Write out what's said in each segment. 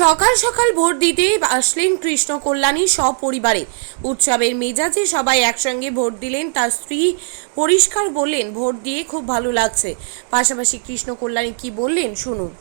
সকাল সকাল ভোট দিতে আসলেন কৃষ্ণ কল্যাণী সপরিবারে। উৎসবের মেজাজে সবাই একসঙ্গে ভোট দিলেন, তার স্ত্রী পরিষ্কার বললেন, ভোট দিয়ে খুব ভালো লাগছে। পাশাপাশি কৃষ্ণ কল্যাণী কি বললেন, শুনুন।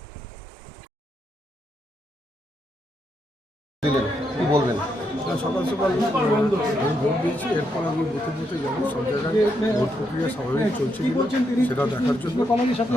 না, সকাল সকাল আমি ভোট দিয়েছি এরপর আমি বুথে বুথে যাব। সব জায়গায় ভোট প্রক্রিয়া স্বাভাবিক চলছে কিনা সেটা দেখার জন্য।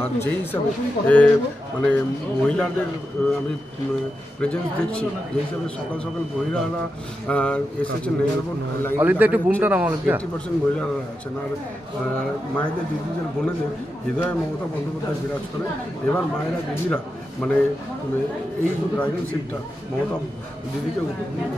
আর যেই হিসাবে মানে মহিলাদের আমি প্রেজেন্স দেখছি যে হিসাবে সকাল সকাল মহিলারা নামাও, অলিভদা। এইটি পার্সেন্ট মহিলারা আছেন। আর মায়েদের দিদিদের বোনেদের হৃদয়ে মমতা বন্দ্যোপাধ্যায় বিরাজ করে। এবার মায়েরা দিদিরা মানে মানে এই সিটটা মমতা দিদিকে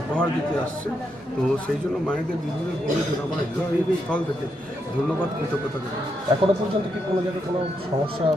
উপহার দিতে আসছে তো সেই জন্য মায়েদের দিদিদের বোনেদের আমার হৃদয় স্থল থেকে ধন্যবাদ কৃতজ্ঞতা জানাই। এখনও পর্যন্ত কি কোনো জায়গায় কোনো সমস্যা?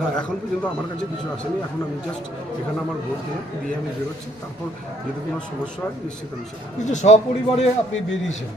না এখন পর্যন্ত আমার কাছে কিছু আসেনি এখন আমি জাস্ট এখানে আমার ভোট দিয়ে দিয়ে আমি বেরোচ্ছি তারপর যদি কোনো সমস্যা হয় নিশ্চিত আমি সেটা কিন্তু সপরিবারে আপনি বেরিয়েছেন।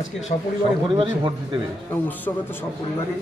আজকে সপরিবারে ভোট পরিবারই ভোট দিতে পেরেছি। এবং উৎসবে তো সব পরিবারই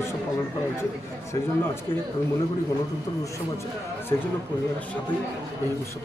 উৎসব পালন করা উচিত সেই জন্য আজকে আমি মনে করি গণতন্ত্রের উৎসব আছে। সেই জন্য পরিবারের সাথেই এই উৎসব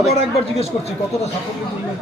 আবার একবার জিজ্ঞেস করছি কতটা সাফল্য দিলেন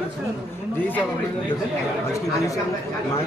হান্ড্রেড যেই হিসাব আপনারা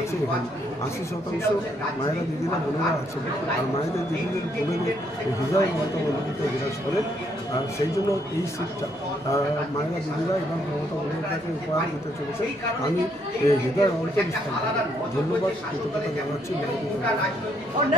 আছে এখানে। আশি শতাংশ দিদিরা বোনেরা আছেন আর মায়েদের দিদিদের হৃদয় মমতা বন্দ্যোপাধ্যায় বিরাজ করে, আর সেই জন্য এই সিটটা মায়েরা দিদিরা এবং মমতা বন্দ্যোপাধ্যায়কে উপহার দিতে চলেছে। আমি হৃদয় অন্তর্স্থান ধন্যবাদ কৃতজ্ঞতা জানাচ্ছি।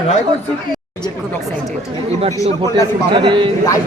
রায়গঞ্জ খুব এক্সাইটেড এবার তো ভোটের প্রচারে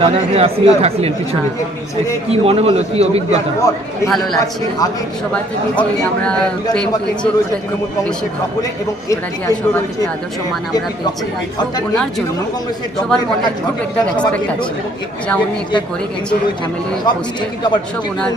দাদা হয়ে আপনিও থাকলেন পিছনে। কি মনে হলো? কি অভিজ্ঞতা? ভালো লাগছে। সবার থেকে যে আমরা প্রেম পেয়েছি ওটা খুব বেশি ভালো যে সবার থেকে আদর সম্মান আমরা পেয়েছি ওনার জন্য সবার মনে খুব একটা আছে। যা উনি একটা করে গেছে ফ্যামিলি পোস্টে সব ওনার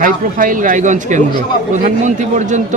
হাই প্রোফাইল রায়গঞ্জ কেন্দ্র। প্রধানমন্ত্রী পর্যন্ত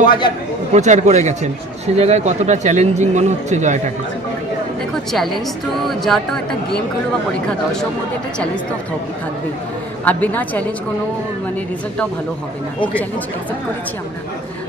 প্রচার করে গেছেন। সে জায়গায় কতটা চ্যালেঞ্জিং মনে হচ্ছে জয়টাকে? দেখো চ্যালেঞ্জ তো যাটাও একটা গেম খেলো বা পরীক্ষা দাও সব মধ্যে একটা চ্যালেঞ্জ তো থাক- থাকবেই। আর বিনা চ্যালেঞ্জ কোনো মানে রেজাল্টটাও ভালো হবে না। চ্যালেঞ্জ অ্যাকসেপ্ট করেছি আমরা।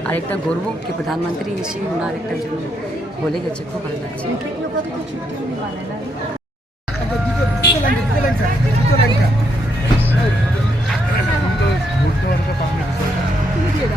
আর একটা গর্ব কি প্রধানমন্ত্রী এসে ওনার একটা জন্য বলে গেছে খুব ভালো লাগছে।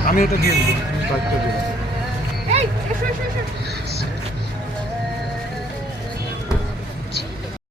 আমি এটা দিয়ে দেবো।